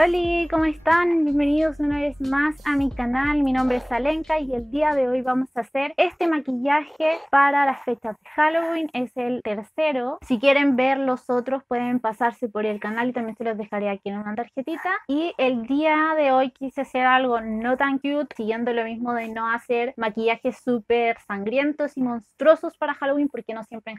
Hola, ¿cómo están? Bienvenidos una vez más a mi canal. Mi nombre es Alenka y el día de hoy vamos a hacer este maquillaje para las fechas de Halloween. Es el tercero. Si quieren ver los otros pueden pasarse por el canal y también se los dejaré aquí en una tarjetita. Y el día de hoy quise hacer algo no tan cute, siguiendo lo mismo de no hacer maquillajes súper sangrientos y monstruosos para Halloween porque no siempre en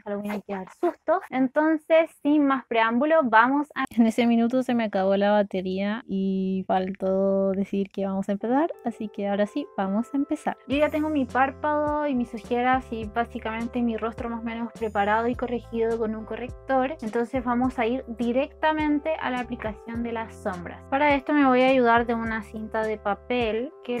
Halloween hay que dar susto. Entonces, sin más preámbulo, vamos a... En ese minuto se me acabó la batería y faltó decir que vamos a empezar, así que ahora sí, vamos a empezar. Yo ya tengo mi párpado y mis ojeras y básicamente mi rostro más o menos preparado y corregido con un corrector, entonces vamos a ir directamente a la aplicación de las sombras. Para esto me voy a ayudar de una cinta de papel que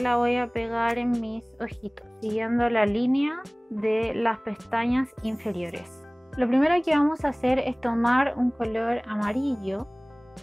la voy a pegar en mis ojitos, siguiendo la línea de las pestañas inferiores. Lo primero que vamos a hacer es tomar un color amarillo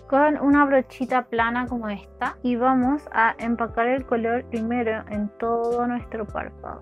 con una brochita plana como esta y vamos a empacar el color primero en todo nuestro párpado.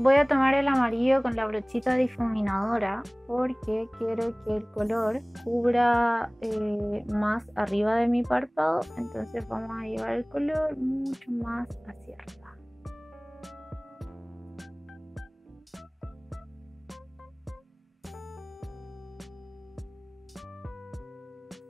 Voy a tomar el amarillo con la brochita difuminadora porque quiero que el color cubra eh, más arriba de mi párpado. Entonces vamos a llevar el color mucho más hacia arriba.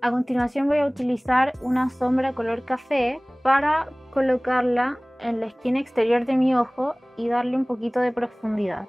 A continuación voy a utilizar una sombra color café para colocarla en la esquina exterior de mi ojo y darle un poquito de profundidad.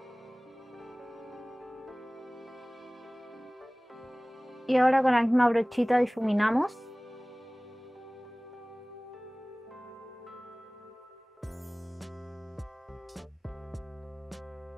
Y ahora con la misma brochita difuminamos.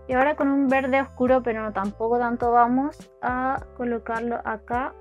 Y ahora con un verde oscuro, pero no tampoco tanto, vamos a colocarlo acá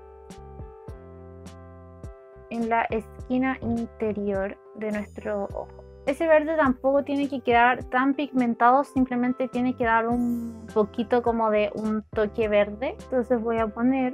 en la esquina interior de nuestro ojo. Ese verde tampoco tiene que quedar tan pigmentado, simplemente tiene que dar un poquito como de un toque verde. Entonces voy a poner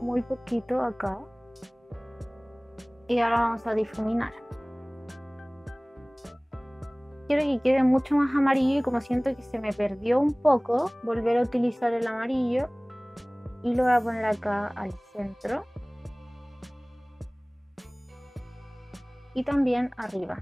muy poquito acá. Y ahora vamos a difuminar. Quiero que quede mucho más amarillo y como siento que se me perdió un poco, volver a utilizar el amarillo y lo voy a poner acá al centro. Y también arriba.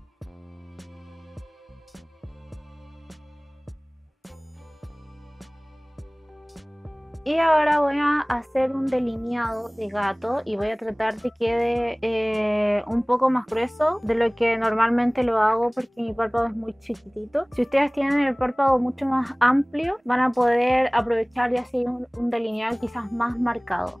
Y ahora voy a hacer un delineado de gato y voy a tratar de que quede eh, un poco más grueso de lo que normalmente lo hago porque mi párpado es muy chiquitito. Si ustedes tienen el párpado mucho más amplio, van a poder aprovechar y hacer un, un delineado quizás más marcado.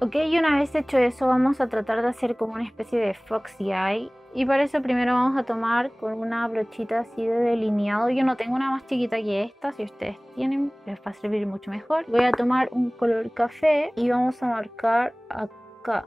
Ok, y una vez hecho eso, vamos a tratar de hacer como una especie de foxy eye y para eso primero vamos a tomar con una brochita así de delineado. Yo no tengo una más chiquita que esta, si ustedes tienen les va a servir mucho mejor. Voy a tomar un color café y vamos a marcar acá.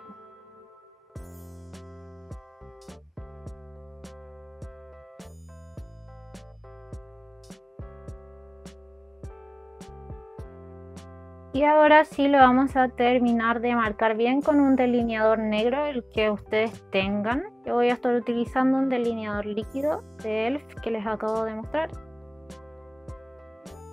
Y ahora sí lo vamos a terminar de marcar bien con un delineador negro, el que ustedes tengan. Yo voy a estar utilizando un delineador líquido de ELF que les acabo de mostrar.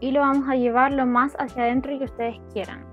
Y lo vamos a llevar lo más hacia adentro que ustedes quieran.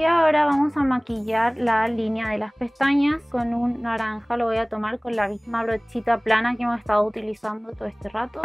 Y ahora vamos a maquillar la línea de las pestañas con un naranja. Lo voy a tomar con la misma brochita plana que hemos estado utilizando todo este rato.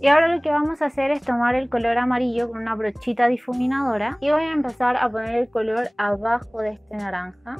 Y ahora lo que vamos a hacer es tomar el color amarillo con una brochita difuminadora y voy a empezar a poner el color abajo de este naranja.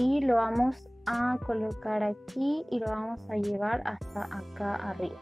y lo vamos a colocar aquí y lo vamos a llevar hasta acá arriba.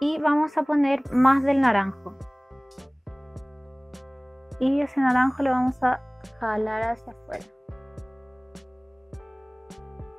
Y vamos a poner más del naranjo. Y ese naranjo lo vamos a jalar hacia afuera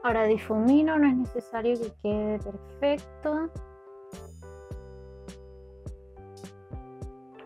ahora difumino no es necesario que quede perfecto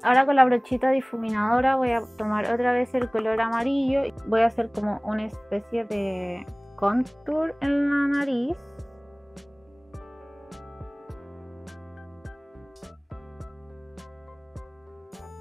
Ahora con la brochita difuminadora voy a tomar otra vez el color amarillo. Voy a hacer como una especie de contour en la nariz.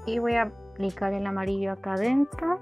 Y voy a aplicar el amarillo acá adentro.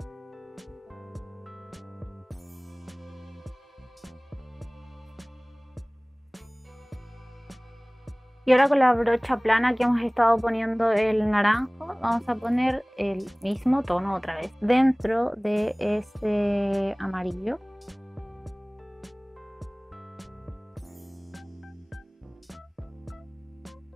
Y ahora con la brocha plana que hemos estado poniendo el naranjo, vamos a poner el mismo tono otra vez dentro de este amarillo.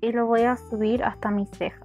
Y lo voy a subir hasta mi ceja.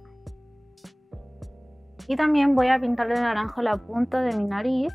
Y también voy a pintar de naranjo la punta de mi nariz.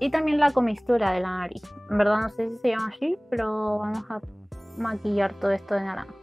Y también la comistura de la nariz. En verdad no sé si se llama así, pero vamos a maquillar todo esto de naranja.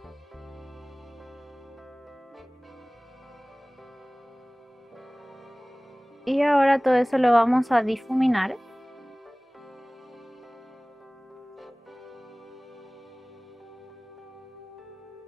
Y ahora todo eso lo vamos a difuminar.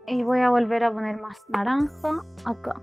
Y voy a volver a poner más naranja acá.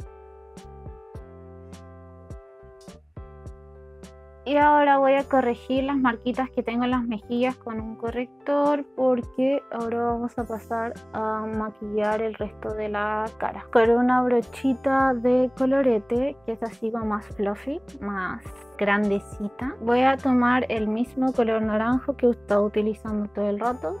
Y ahora voy a corregir las marquitas que tengo en las mejillas con un corrector porque ahora vamos a pasar a maquillar el resto de la cara. Con una brochita de colorete que es así como más fluffy, más grandecita. Voy a tomar el mismo color naranjo que he estado utilizando todo el rato.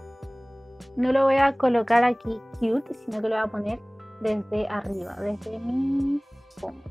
No lo voy a colocar aquí cute, sino que lo voy a poner desde arriba, desde mis hombros.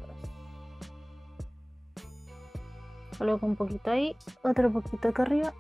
Coloco un poquito ahí, otro poquito acá arriba.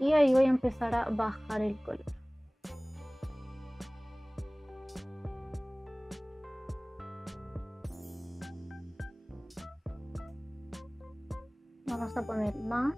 Y ahí voy a empezar a bajar el color. Vamos a poner más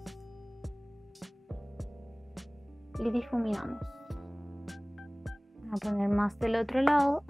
y difuminamos. Vamos a poner más del otro lado.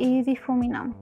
Y difuminamos.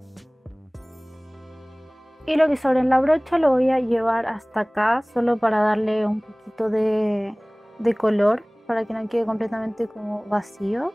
Y lo que sobra en la brocha lo voy a llevar hasta acá solo para darle un poquito de, de color para que no quede completamente como vacío.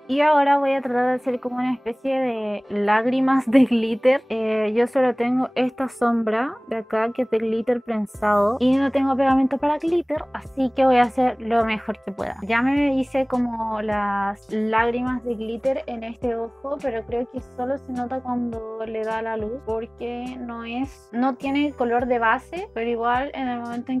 Y ahora voy a tratar de hacer como una especie de lágrimas de glitter. Eh, yo solo tengo esta sombra de acá que es de glitter prensado y no tengo pegamento para glitter, así que voy a hacer lo mejor que pueda. Ya me hice como las lágrimas de glitter en este ojo, pero creo que solo se nota cuando le da la luz porque no es, no tiene color de base, pero igual en el momento en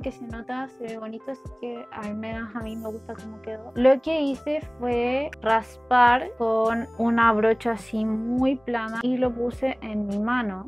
que se nota se ve bonito, así que al menos a mí me gusta cómo quedó. Lo que hice fue raspar con una brocha así muy plana y lo puse en mi mano.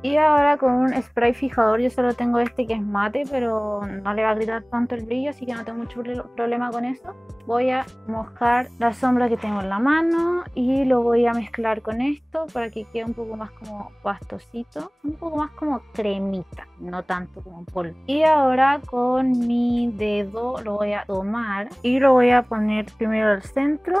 Y ahora con un spray fijador, yo solo tengo este que es mate, pero no le va a gritar tanto el brillo, así que no tengo mucho problema con eso. Voy a mojar la sombra que tengo en la mano y lo voy a mezclar con esto para que quede un poco más como pastosito, un poco más como cremita, no tanto como polvo. Y ahora con mi dedo lo voy a tomar y lo voy a poner primero al centro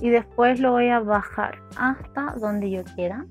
y después lo voy a bajar hasta donde yo quiera.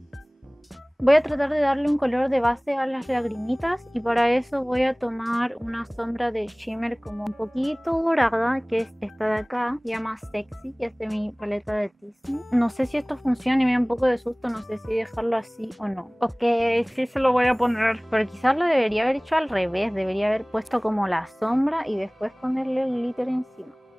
Voy a tratar de darle un color de base a las lagrimitas y para eso voy a tomar una sombra de shimmer como un poquito dorada, que es esta de acá, se llama Sexy, que es de mi paleta de Disney. No sé si esto funciona y me da un poco de susto, no sé si dejarlo así o no. Ok, sí se lo voy a poner, pero quizás lo debería haber hecho al revés, debería haber puesto como la sombra y después ponerle el glitter encima.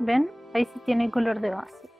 ¿Ven? Ahí sí tiene color de base.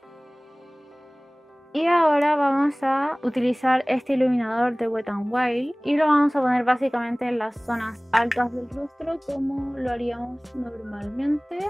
Y ahora vamos a utilizar este iluminador de Wet n Wild y lo vamos a poner básicamente en las zonas altas del rostro como lo haríamos normalmente.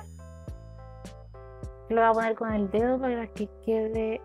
Lo voy a poner con el dedo para que quede...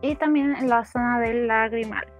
Y también en la zona del lagrimal.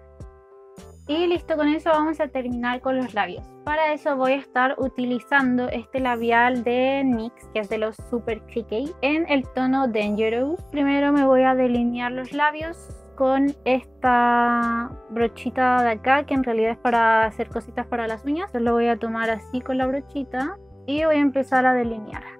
Y listo, con eso vamos a terminar con los labios. Para eso voy a estar utilizando este labial de NYX, que es de los Super Clicky, en el tono Dangerous. Primero me voy a delinear los labios con esta brochita de acá, que en realidad es para hacer cositas para las uñas. Yo lo voy a tomar así con la brochita y voy a empezar a delinear.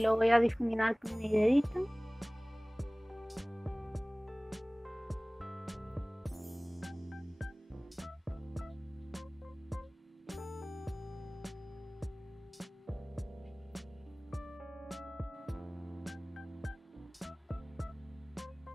Y lo voy a difuminar con mi dedito.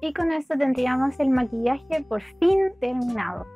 Y con esto tendríamos el maquillaje por fin terminado.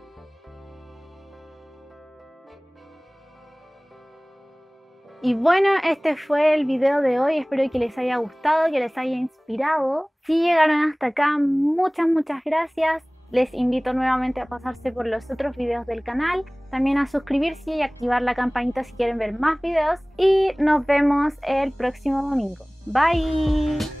Y bueno, este fue el video de hoy. Espero que les haya gustado, que les haya inspirado. Si llegaron hasta acá, muchas, muchas gracias. Les invito nuevamente a pasarse por los otros videos del canal, también a suscribirse y activar la campanita si quieren ver más videos. Y nos vemos el próximo domingo. Bye.